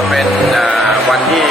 ็เป็นวันที่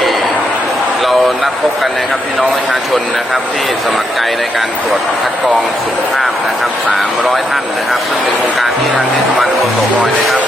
เรานัดพบกันนะครับพี่น้องประชาชนนะครับที่สมัครใจในการตรวจคัดกรองสุขภาพนะครับ 300 ท่านนะครับ ซึ่งเป็นโครงการที่ทางเทศบาลตำบลตกลอยนะครับ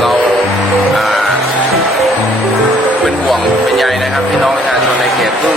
เราเป็นห่วงเป็นใยนะครับพี่น้องประชาชนในเขตซึ่ง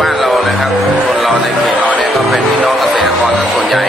บ้านเรานะครับคนเราในเขตเราเนี่ยก็เป็นพี่น้องเกษตรกรส่วนใหญ่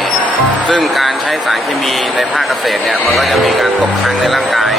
ซึ่งการใช้สารเคมีในภาคเกษตรเนี่ยมันก็จะมีการตกค้างในร่างกาย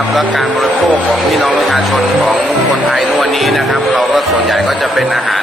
นะครับ และการบริโภคของพี่น้องประชาชนของคนไทยทุกวันนี้นะครับ เราก็ส่วนใหญ่ก็จะเป็นอาหาร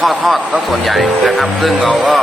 ทอดทอดก็ส่วนใหญ่นะครับ ซึ่งเราก็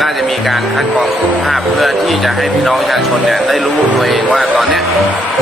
น่าจะมีการคัดกรองสุขภาพเพื่อที่จะให้พี่น้องประชาชนเนี่ยได้รู้ตัวเองว่าตอนนี้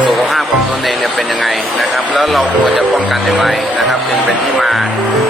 สุขภาพของตนเองเนี่ยเป็นยังไงนะครับ แล้วเราควรจะป้องกันอย่างไรนะครับ จึงเป็นที่มา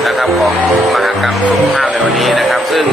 นะครับของมหากรรมสุขภาพในวันนี้นะครับ ซึ่ง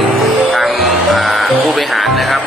ทางผู้บริหารนะครับ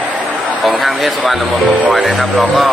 ของทางเทศบาลตำบลบ่อพลอยนะครับ เราก็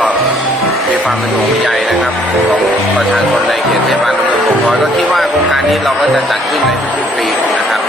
มีความเป็นห่วงใยนะครับ ของประชาชนในเขตเทศบาลตำบลบ่อพลอยก็คิดว่าโครงการนี้เราก็จะจัดขึ้นในทุกปีนะครับ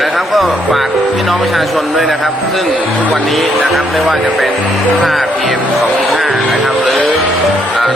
นะครับก็ฝากพี่น้องประชาชนด้วยนะครับ ซึ่งทุกวันนี้นะครับไม่ว่าจะเป็นค่า PM 2.5นะครับหรือ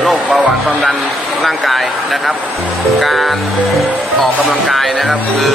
โรคเบาหวานความดันร่างกายนะครับ การออกกำลังกายนะครับ คือ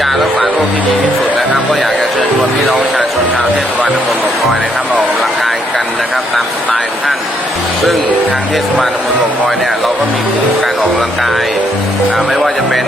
ยารักษาโรคที่ดีที่สุดนะครับ ก็อยากจะเชิญชวนพี่น้องประชาชนชาว เทศบาลตำบลบ่อพลอยนะครับมาออกกำลังกายกันนะครับ ตามสไตล์ของท่าน ซึ่งทางเทศบาลตำบลบ่อพลอยเนี่ยเราก็มีการออกกำลังกายไม่ว่าจะเป็น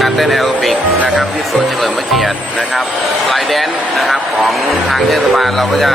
การเต้นแอโรบิกนะครับที่สวนเฉลิมพระเกียรตินะครับไลน์แดนซ์นะครับของทางเทศบาลเราก็จะ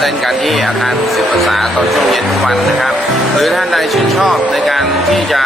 เล่นกันที่อาคารศิลปศาสตร์ตอนช่วงเย็นทุกวันนะครับ หรือท่านใดชื่นชอบในการที่จะ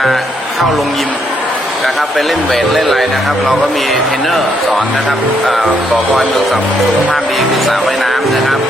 เข้าลงยิม นะครับไปเล่นเวทเล่นอะไรนะครับ เราก็มีเทรนเนอร์สอนนะครับอ่าบ่อบอยเมืองสับสุขภาพดีคือสระว่ายน้ำนะครับ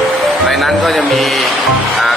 ในนั้นก็จะมี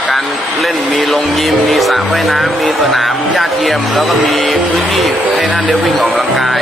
การเล่นมีลงยิมมีสระว่ายน้ำมีสนามหญ้าเทียม แล้วก็มีพื้นที่ให้ท่านได้วิ่งออกกำลังกาย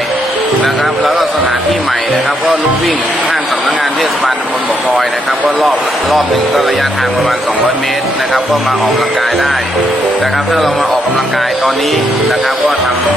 นะครับ แล้วก็สถานที่ใหม่นะครับ ก็ลุกวิ่งข้างสำนักงานเทศบาลตำบลบ่อพลอยนะครับ ก็รอบรอบหนึ่งก็ระยะทางประมาณ 200 เมตรนะครับ ก็มาออกกำลังกายได้นะครับ ถ้าเรามาออกกำลังกายตอนนี้นะครับ ก็ทำ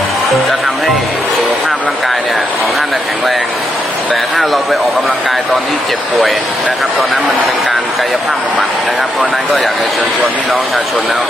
ายตอนที่เจ็บป่วยนะครับ ตอนนั้นมันเป็นการกายภาพบำบัดนะครับ เพราะนั้นก็อยากจะเชิญชวนพี่น้องประชาชนแล้ว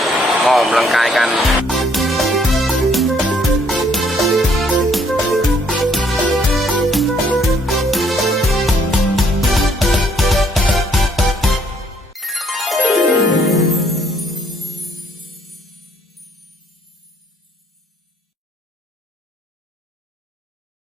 มาออกกำลังกายกัน